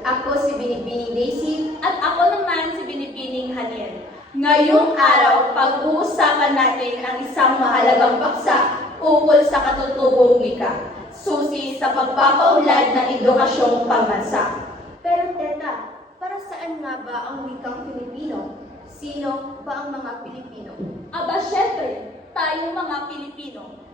Ako si Binibining Daisy. At ako naman si Binibining Haniel. Ngayong araw, pag-uusapan natin ang isang mahalagang paksa ukol sa katutubong wika. Susi sa pagpapaunlad ng edukasyong pambansa. Pero teta, para saan nga ba ang wikang Filipino? Sino ba ang mga Pilipino? Aba syempre, tayong mga Pilipino,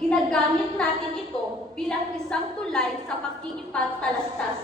ginagamit natin ito bilang isang tulay sa pakikipagtalastasan.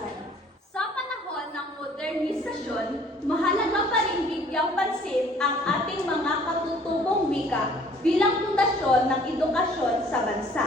Modernisasyon, mahalaga pa rin bigyang pansin ang ating mga katutubong wika bilang pundasyon ng edukasyon sa bansa.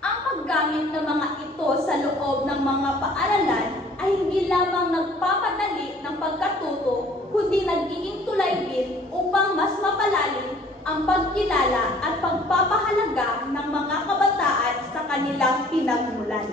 Ang paggamit ng mga ito sa loob ng mga paaralan ay hindi lamang nagpapadali ng pagkatuto, kundi nagiging tulay din upang mas mapalalim ang pagkilala at pagpapahalaga ng mga kabataan sa kanilang pinagmulan.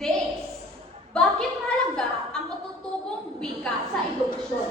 Days, bakit mahalaga ang katutubong wika sa edukasyon?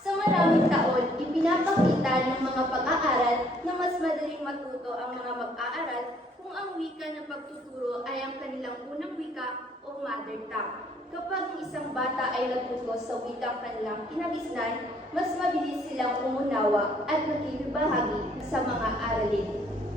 Sa maraming taon, ipinapakita ng mga pag-aaral na mas madaling matuto ang mga mag-aaral kung ang wika ng pagtuturo ay ang kanilang unang wika o mother tongue. Kapag ang isang bata ay natuto sa wikang kanilang kinagisnan, mas mabilis silang umunawa at nakikibahagi sa mga aralin.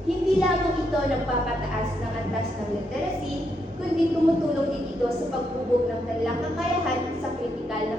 Hindi lamang ito nagpapataas ng antas ng literacy, kundi tumutulong din ito sa pagbubog ng kanilang kakayahan sa kritikal na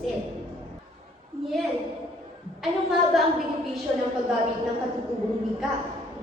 pag-iisip. Niel, ano nga ba ang benepisyo ng paggamit ng katutubong wika?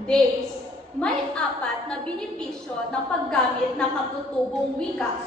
Days, may apat na benepisyo ng paggamit ng katutubong wika.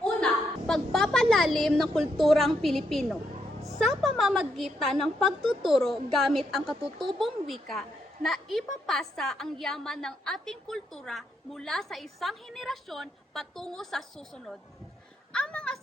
Una, pagpapalalim ng kulturang Pilipino. Sa pamamagitan ng pagtuturo gamit ang katutubong wika, na ipapasa ang yaman ng ating kultura mula sa isang henerasyon patungo sa susunod.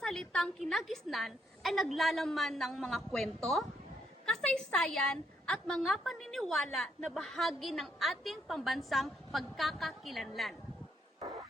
Salitang kinagisnan ay naglalaman ng mga kwento, kasaysayan at mga paniniwala na bahagi ng ating pambansang pagkakakilanlan.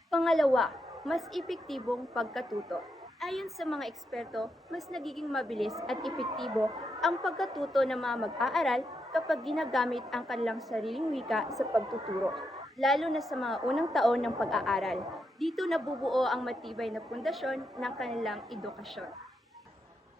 Pangalawa, mas epektibong pagkatuto. Ayon sa mga eksperto, mas nagiging mabilis at epektibo ang pagkatuto ng mga mag-aaral kapag ginagamit ang kanilang sariling wika sa pagtuturo, lalo na sa mga unang taon ng pag-aaral. Dito nabubuo ang matibay na pundasyon ng kanilang edukasyon.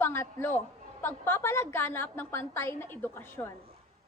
Pangatlo, pagpapalaganap ng pantay na edukasyon.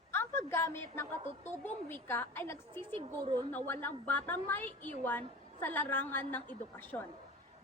Ang paggamit ng katutubong wika ay nagsisiguro na walang batang maiiwan sa larangan ng edukasyon.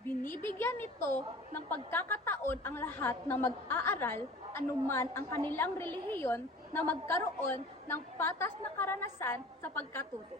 Binibigyan nito ng pagkakataon ang lahat ng mag-aaral, anuman ang kanilang relihiyon, na magkaroon ng patas na karanasan sa pagkatuto.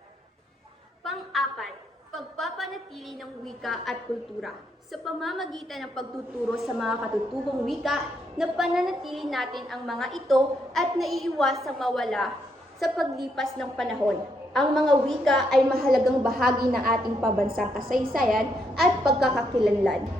Pang-apat, pagpapanatili ng wika at kultura. Sa pamamagitan ng pagtuturo sa mga katutubong wika, napananatili natin ang mga ito at naiiwasang mawala sa paglipas ng panahon. Ang mga wika ay mahalagang bahagi ng ating pabansang kasaysayan at pagkakakilanlan.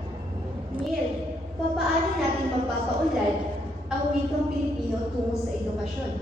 Niel, papaano natin magpapaunlad ang wikang Pilipino tungo sa edukasyon?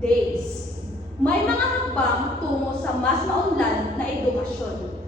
Days. May mga hakbang tungo sa mas maunlad na edukasyon.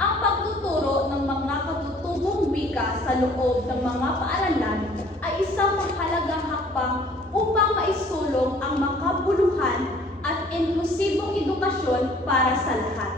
Ang pagtuturo ng mga katutubong wika sa loob ng mga paaralan ay isang mahalagang hakbang upang maisulong ang makabuluhan at inklusibong edukasyon para sa lahat.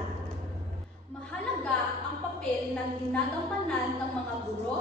Mahalaga ang papel ng ginagampanan ng mga guro,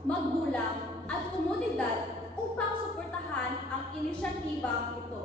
magulang at komunidad upang suportahan ang inisyatibang ito.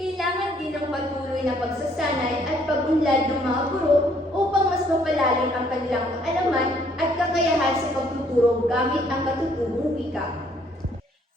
Kailangan din ng patuloy na pagsasanay at pag-unlad ng mga guro upang mas mapalalim ang kanilang kaalaman at kakayahan sa pagtuturo gamit ang katutubong wika.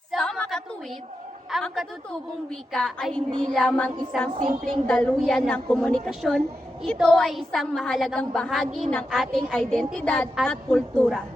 Sa makatuwid, ang katutubong wika ay hindi lamang isang simpleng daluyan ng komunikasyon, ito ay isang mahalagang bahagi ng ating identidad at kultura.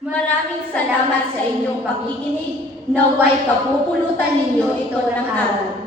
Maraming salamat sa inyong pakikinig. Naway kapupulutan ninyo ito ng araw.